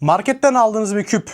Marketten aldığınız bir küp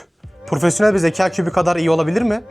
profesyonel bir zeka küpü kadar iyi olabilir mi?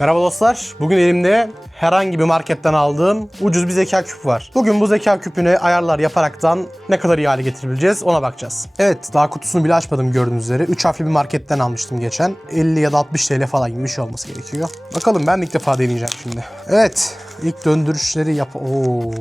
Merhaba dostlar. Bugün elimde herhangi bir marketten aldığım ucuz bir zeka küpü var. Bugün bu zeka küpüne ayarlar yaparaktan ne kadar iyi hale getirebileceğiz ona bakacağız. Evet daha kutusunu bile açmadım gördüğünüz üzere. 3 harfli bir marketten almıştım geçen. 50 ya da 60 TL falan gibi bir şey olması gerekiyor. Bakalım ben de ilk defa deneyeceğim şimdi. Evet ilk döndürüşleri yap... Oo,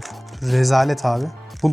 rezalet abi. Bu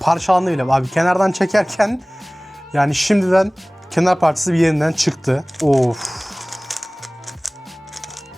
parçalandı bile. Abi kenardan çekerken yani şimdiden kenar parçası bir yerinden çıktı. Of.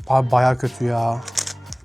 Abi baya kötü ya.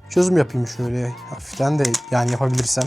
Çözüm yapayım şöyle hafiften de yani yapabilirsem.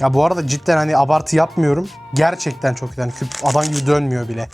Ya bu arada cidden hani abartı yapmıyorum. Gerçekten çok yani küp adam gibi dönmüyor bile.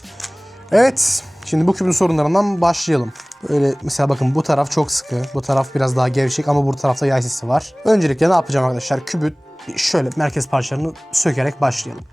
Evet. Şimdi bu küpün sorunlarından başlayalım. Böyle mesela bakın bu taraf çok sıkı. Bu taraf biraz daha gevşek ama bu tarafta yay sesi var. Öncelikle ne yapacağım arkadaşlar? Kübü şöyle merkez parçalarını sökerek başlayalım.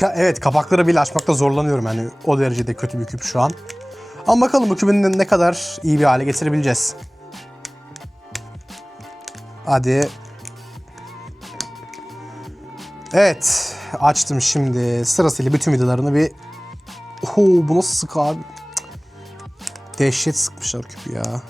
Ya evet kapakları bile açmakta zorlanıyorum yani o derecede kötü bir küp şu an. Ama bakalım bu kübün ne kadar iyi bir hale getirebileceğiz. Hadi. Evet. Açtım şimdi. Sırasıyla bütün vidalarını bir... Oo, bu nasıl sık abi? Dehşet sıkmışlar küpü ya.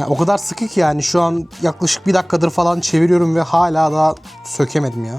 Yani o kadar sıkı ki yani şu an yaklaşık bir dakikadır falan çeviriyorum ve hala da sökemedim ya.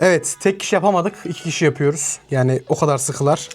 Evet, tek kişi yapamadık. iki kişi yapıyoruz. Yani o kadar sıkılar.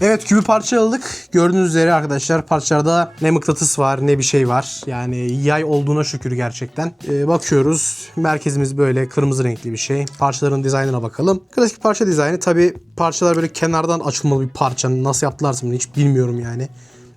Evet kübü parçaladık. Gördüğünüz üzere arkadaşlar parçalarda ne mıknatıs var ne bir şey var. Yani yay olduğuna şükür gerçekten. Ee, bakıyoruz. Merkezimiz böyle kırmızı renkli bir şey. Parçaların dizaynına bakalım. Klasik parça dizaynı tabi parçalar böyle kenardan açılmalı bir parça. Nasıl yaptılarsa bunu hiç bilmiyorum yani.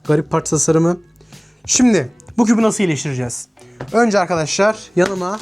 Garip parça tasarımı. Şimdi bu kübü nasıl iyileştireceğiz? Önce arkadaşlar yanıma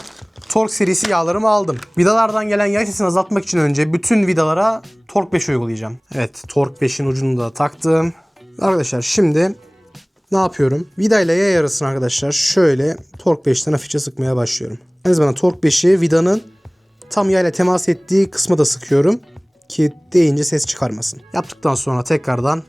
Torx serisi yağlarımı aldım. Vidalardan gelen yay sesini azaltmak için önce bütün vidalara Torx 5 uygulayacağım. Evet Torx 5'in ucunu da taktım. Arkadaşlar şimdi ne yapıyorum? Vida ile yay arasını arkadaşlar şöyle Torx 5'ten hafifçe sıkmaya başlıyorum. Aynı zamanda Torx 5'i vidanın tam yayla temas ettiği kısma da sıkıyorum. Ki deyince ses çıkarmasın. Yaptıktan sonra tekrardan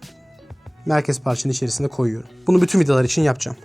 merkez parçanın içerisine koyuyorum. Bunu bütün vidalar için yapacağım.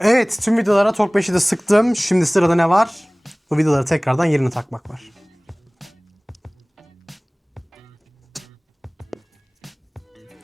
Evet tüm vidalara Torque 5'i de sıktım. Şimdi sırada ne var? Bu vidaları tekrardan yerine takmak var.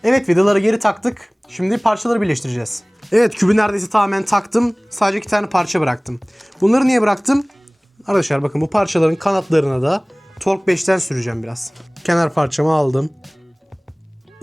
Evet vidaları geri taktık. Şimdi parçaları birleştireceğiz. Evet kübü neredeyse tamamen taktım. Sadece iki tane parça bıraktım. Bunları niye bıraktım? Arkadaşlar bakın bu parçaların kanatlarına da Torque 5'ten süreceğim biraz. Kenar parçamı aldım.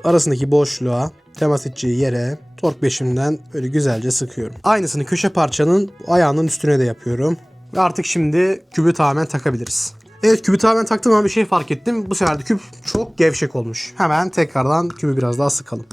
Arasındaki boşluğa temas edeceği yere Torque 5'imden böyle güzelce sıkıyorum. Aynısını köşe parçanın ayağının üstüne de yapıyorum. Ve artık şimdi kübü tamamen takabiliriz. Evet kübü tamamen taktığım zaman bir şey fark ettim. Bu sefer de küp çok gevşek olmuş. Hemen tekrardan kübü biraz daha sıkalım.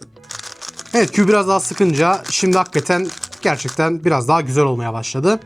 Evet kübü biraz daha sıkınca şimdi hakikaten gerçekten biraz daha güzel olmaya başladı.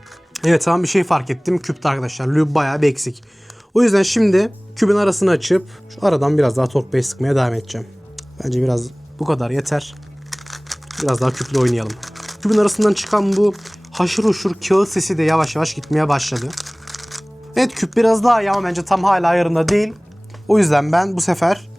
Evet tamam bir şey fark ettim. Küpte arkadaşlar lüb bayağı bir eksik. O yüzden şimdi kübün arasını açıp şu aradan biraz daha Torque 5 sıkmaya devam edeceğim. Bence biraz bu kadar yeter. Biraz daha küple oynayalım. Kübün arasından çıkan bu haşır huşur kağıt sesi de yavaş yavaş gitmeye başladı. Evet küp biraz daha iyi ama bence tam hala ayarında değil. O yüzden ben bu sefer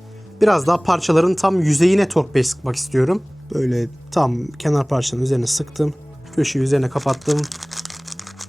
biraz daha parçaların tam yüzeyine 5 sıkmak istiyorum. Böyle tam kenar parçanın üzerine sıktım. Köşeyi üzerine kapattım.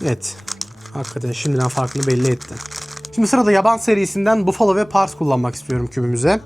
Evet. Hakikaten şimdiden farkını belli etti. Şimdi sırada yaban serisinden Buffalo ve Pars kullanmak istiyorum kübümüze.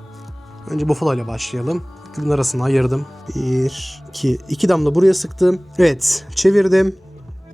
Önce Buffalo ile başlayalım. Kübün arasını ayırdım. 1, 2, 2 damla buraya sıktım. Evet çevirdim.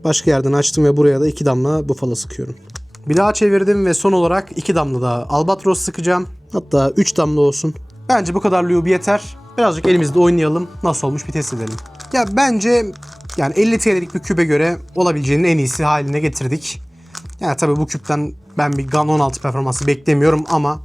Başka yerden açtım ve buraya da 2 damla Buffalo sıkıyorum. Bir daha çevirdim ve son olarak 2 damla da Albatros sıkacağım. Hatta 3 damla olsun. Bence bu kadar lube yeter. Birazcık elimizde oynayalım. Nasıl olmuş bir test edelim. Ya bence yani 50 TL'lik bir küpe göre olabileceğinin en iyisi haline getirdik. Yani tabii bu küpten ben bir GAN 16 performansı beklemiyorum ama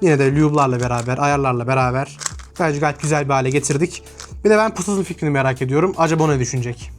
yine de lube'larla beraber, ayarlarla beraber bence gayet güzel bir hale getirdik. Bir de ben Pusuz'un fikrini merak ediyorum. Acaba o ne düşünecek?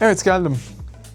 Evet geldim.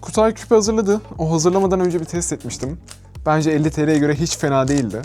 Kutay küpü hazırladı. O hazırlamadan önce bir test etmiştim. Bence 50 TL'ye göre hiç fena değildi.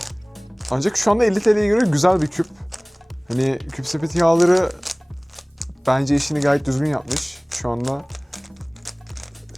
Ancak şu anda 50 TL'ye göre güzel bir küp. Hani küp sepeti yağları bence işini gayet düzgün yapmış. Şu anda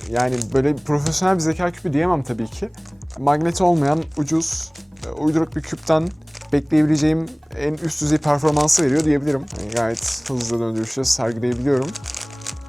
Yani böyle profesyonel bir zeka küpü diyemem tabii ki. Magneti olmayan ucuz, e, uyduruk bir küpten bekleyebileceğim en üst düzey performansı veriyor diyebilirim. Yani gayet hızlı döndürüşü sergileyebiliyorum.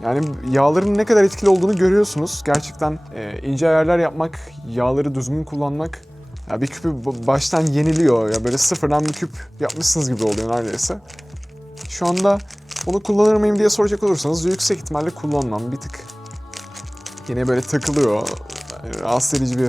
Yani yağların ne kadar etkili olduğunu görüyorsunuz. Gerçekten e, ince ayarlar yapmak, yağları düzgün kullanmak ya bir küpü baştan yeniliyor. Ya böyle sıfırdan bir küp yapmışsınız gibi oluyor neredeyse. Şu anda onu kullanır mıyım diye soracak olursanız yüksek ihtimalle kullanmam. Bir tık yine böyle takılıyor. Yani Rahatsız edici bir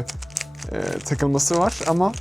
e, takılması var ama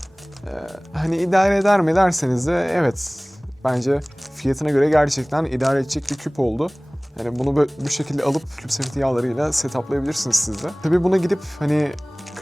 e, hani idare eder mi derseniz de evet bence fiyatına göre gerçekten idare edecek bir küp oldu. Yani bunu bu şekilde alıp küp sepeti yağlarıyla setuplayabilirsiniz siz de. Tabii buna gidip hani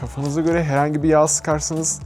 kafanıza göre herhangi bir yağ sıkarsanız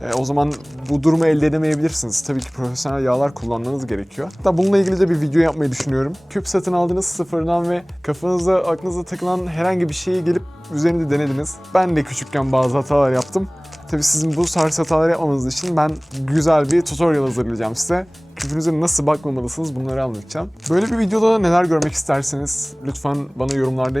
e, o zaman bu durumu elde edemeyebilirsiniz. Tabii ki profesyonel yağlar kullanmanız gerekiyor. Hatta bununla ilgili de bir video yapmayı düşünüyorum. Küp satın aldınız sıfırdan ve kafanıza, aklınıza takılan herhangi bir şeyi gelip üzerinde denediniz. Ben de küçükken bazı hatalar yaptım. Tabii sizin bu tarz hatalar yapmamanız için ben güzel bir tutorial hazırlayacağım size. Küpünüze nasıl bakmamalısınız bunları anlatacağım. Böyle bir videoda neler görmek isterseniz lütfen bana yorumlarda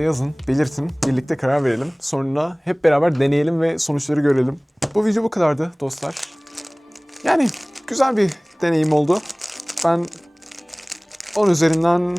yazın, belirtin. Birlikte karar verelim. Sonra hep beraber deneyelim ve sonuçları görelim. Bu video bu kadardı dostlar. Yani güzel bir deneyim oldu. Ben 10 üzerinden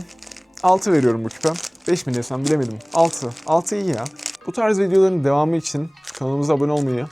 6 veriyorum bu küpe. 5 mi desem bilemedim. 6. 6 iyi ya. Bu tarz videoların devamı için kanalımıza abone olmayı,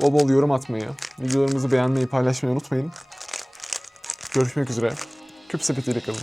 bol bol yorum atmayı, videolarımızı beğenmeyi, paylaşmayı unutmayın. Görüşmek üzere. Küp sepetiyle kalın.